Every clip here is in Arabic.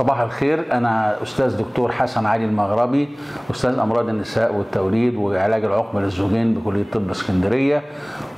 صباح الخير. أنا أستاذ دكتور حسن علي المغربي أستاذ أمراض النساء والتوليد وعلاج العقم للزوجين بكلية طب اسكندرية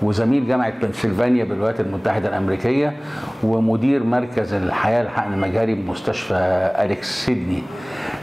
وزميل جامعة بنسلفانيا بالولايات المتحدة الأمريكية ومدير مركز الحياة للحقن المجهري بمستشفى أليكس سيدني.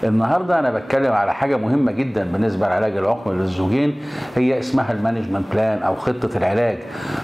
النهارده أنا بتكلم على حاجة مهمة جدا بالنسبة لعلاج العقم للزوجين هي اسمها ال management plan أو خطة العلاج.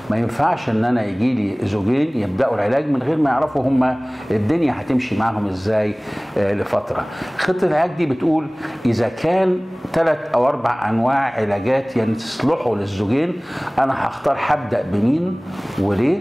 ما ينفعش إن أنا يجي لي زوجين يبدأوا العلاج من غير ما يعرفوا هم الدنيا هتمشي معاهم إزاي لفترة. خطة العلاج دي بتقول إذا كان ثلاث أو أربع أنواع علاجات يصلحوا للزوجين أنا هختار هبدأ بمين وليه؟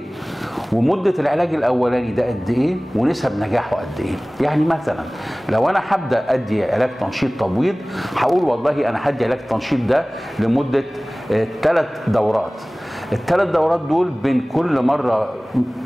ومدة العلاج الأولاني ده قد إيه؟ ونسب نجاحه قد إيه؟ يعني مثلا لو أنا هبدأ أدي علاج تنشيط تبويض هقول والله أنا هدي علاج التنشيط ده لمدة ثلاث دورات. الثلاث دورات دول بين كل مرة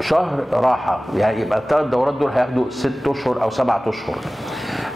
شهر راحة. يعني يبقى الثلاث دورات دول هياخدوا ست أشهر أو سبعة أشهر.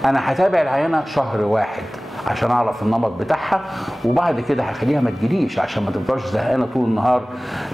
أنا هتابع العيانه شهر واحد عشان أعرف النمط بتاعها وبعد كده هخليها ما تجيليش عشان ما تفضلش زهقانة طول النهار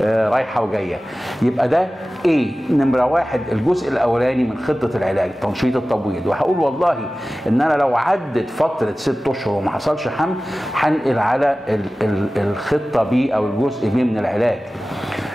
آه، رايحة وجاية. يبقى ده إيه؟ نمرة واحد الجزء الأولاني من خطة العلاج تنشيط التبويض. وهقول والله إن أنا لو عدت فترة ست أشهر وما حصلش حمل هنقل على ال- ال- الخطة بي أو الجزء بي من العلاج.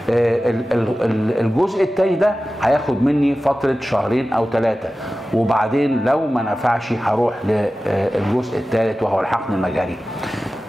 آه، ال- ال- ال- الجزء الثاني ده هياخد مني فترة شهرين أو ثلاثة وبعدين لو ما نفعش هروح للجزء الثالث وهو الحقن المجهري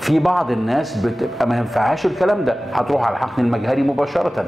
في بعض الناس بتبقى ما ينفعهاش الكلام ده. هتروح على الحقن المجهري مباشرة.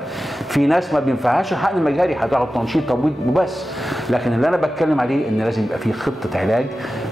في ناس ما بينفعهاش الحقن المجهري هتاخد تنشيط تبويض وبس. لكن اللي أنا بتكلم عليه إن لازم يبقى في خطة علاج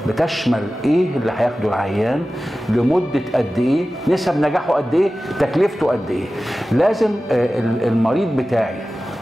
بتشمل إيه اللي هياخده العيان لمدة قد إيه نسب نجاحه قد إيه تكلفته قد إيه. لازم آه، المريض بتاعي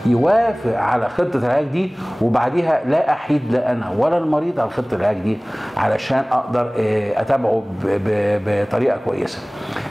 يوافق على خطة العلاج دي وبعديها لا أحيد لا أنا ولا المريض على خطة العلاج دي علشان أقدر آه، أتابعه بطريقة كويسة.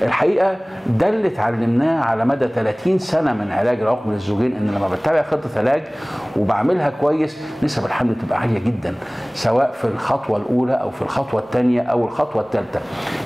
الحقيقة ده اللي اتعلمناه على مدى 30 سنة من علاج العقم للزوجين إن لما بتابع خطة علاج وبعملها كويس نسب الحمل بتبقى عالية جدا سواء في الخطوة الأولى أو في الخطوة الثانية أو الخطوة الثالثه.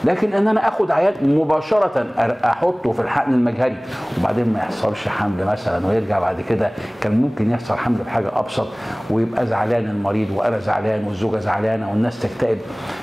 لكن إن أنا آخد عيان مباشرة أحطه في الحقن المجهري وبعدين ما يحصلش حمل مثلا ويرجع بعد كده كان ممكن يحصل حمل بحاجة أبسط ويبقى زعلان المريض وأنا زعلان والزوجة زعلانة والناس تكتئب.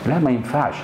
لا ما ينفعش.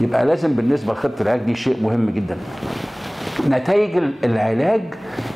يبقى لازم بالنسبة لخطة العلاج دي شيء مهم جدا. نتائج العلاج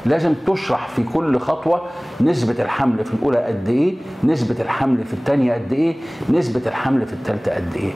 لازم تشرح في كل خطوة نسبة الحمل في الأولى قد إيه نسبة الحمل في الثانية قد إيه نسبة الحمل في الثالثة قد إيه.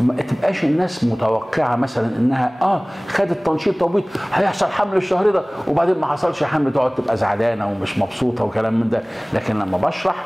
ما تبقاش الناس متوقعة مثلا إنها آه خدت تنشيط تبويض هيحصل حمل الشهر ده وبعدين ما حصلش حمل تقعد تبقى زعلانة ومش مبسوطة وكلام من ده. لكن لما بشرح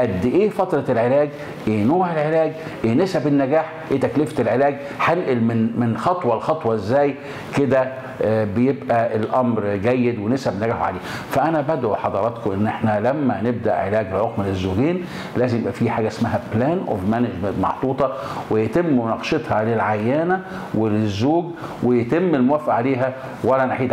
قد إيه فترة العلاج إيه نوع العلاج إيه نسب النجاح إيه تكلفة العلاج؟ هنقل من من خطوة لخطوة إزاي كده آه، بيبقى الأمر جيد ونسب نجاحه عاليه فأنا بدعو حضراتكم إن إحنا لما نبدأ علاج العقم للزوجين لازم يبقى في حاجة اسمها plan of management محطوطة ويتم مناقشتها للعيانة وللزوج ويتم الموافقة عليها ولا نحيد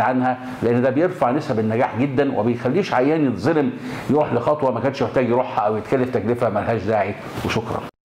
عنها لأن ده بيرفع نسب النجاح جدا وبيخليش عيان يتظلم يروح لخطوة ما كانش محتاج يروحها أو يتكلف تكلفة ملهاش داعي وشكرا.